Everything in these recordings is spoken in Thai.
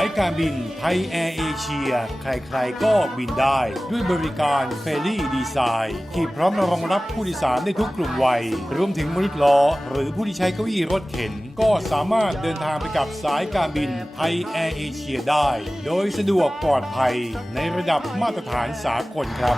ายการบินไทยแอร์เอเชีย ใครๆ ก็บินได้ ด้วยบริการเฟร y ่ดีไซน์ ที่พร้อมรองรับผู้โดยสารได้ทุกกลุ่มวัย รวมถึงมนุษย์ล้อ หรือผู้ที่ใช้เก้าอี้รถเข็น ก็สามารถเดินทางไปกับสายการบินไทยแอร์เอเชียได้ โดยสะดวกปลอดภัยในระดับมาตรฐานสากลครับ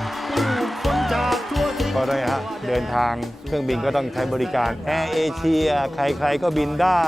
ก็ได้ฮะเดินทางเครื่องบินก็ต้องใช้บริการแอร์เอเชียใครๆก็บินได้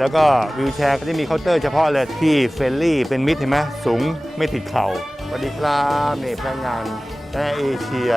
แล้วก็วิวแชร์ก็จะมีเคาน์เตอร์เฉพาะเลยที่เฟรนลี่เป็นมิตรเห็นไหมสูงไม่ติดเข่าสวัสดีครับนี่พนักงานแอร์เอเชีย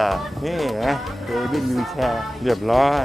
นี่นะเดบินวิวแชร์เรียบร้อย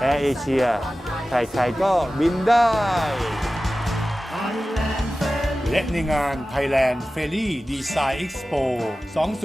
แอร์เอเชียใครๆก็บินได้ และในงาน Thailand Ferry Design Expo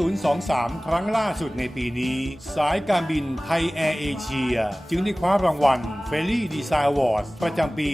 2023 ครั้งล่าสุดในปีนี้ สายการบินไทยแอร์เอเชียจึงได้คว้ารางวัล Ferry Design Awards ประจำปี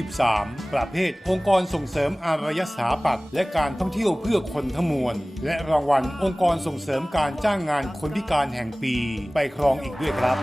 2023 ประเภทองค์กรส่งเสริมอารยสถาปัตย์และการท่องเที่ยวเพื่อคนทั้งมวล และรางวัลองค์กรส่งเสริมการจ้างงานคนพิการแห่งปี ไปครองอีกด้วยครับ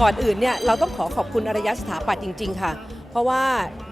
ก่อนอื่นเนี่ยเราต้องขอขอบคุณอารยสถาปัตย์จริง ๆ ค่ะ เพราะว่า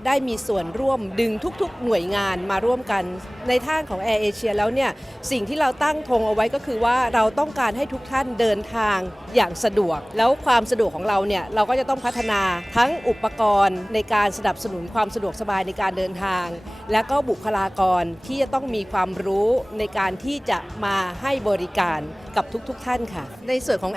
ได้มีส่วนร่วมดึงทุกๆ หน่วยงานมาร่วมกันในท่างของแอร์เอเชียแล้วเนี่ยสิ่งที่เราตั้งธงเอาไว้ก็คือว่าเราต้องการให้ทุกท่านเดินทางอย่างสะดวก แล้วความสะดวกของเราเนี่ยเราก็จะต้องพัฒนาทั้งอุปกรณ์ในการสนับสนุนความสะดวกสบายในการเดินทาง และก็บุคลากรที่จะต้องมีความรู้ในการที่จะมาให้บริการกับทุกๆท่านค่ะ ในส่วนของ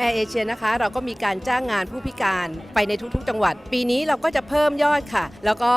Air Asia นะคะ เราก็มีการจ้างงานผู้พิการไปในทุกๆ จังหวัด ปีนี้เราก็จะเพิ่มยอดค่ะแล้วก็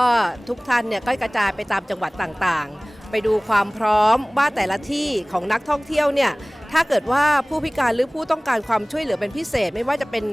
ทุกท่านเนี่ยก็กระจายไปตามจังหวัดต่างๆ ไปดูความพร้อมว่าแต่ละที่ของนักท่องเที่ยวเนี่ยถ้าเกิดว่าผู้พิการหรือผู้ต้องการความช่วยเหลือเป็นพิเศษ ไม่ว่าจะเป็น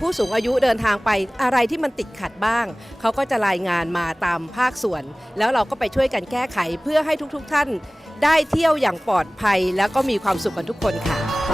ผู้สูงอายุเดินทางไปอะไรที่มันติดขัดบ้าง เขาก็จะรายงานมาตามภาคส่วน แล้วเราก็ไปช่วยกันแก้ไขเพื่อให้ทุกๆท่านได้เที่ยวอย่างปลอดภัย แล้วก็มีความสุขกันทุกคนค่ะ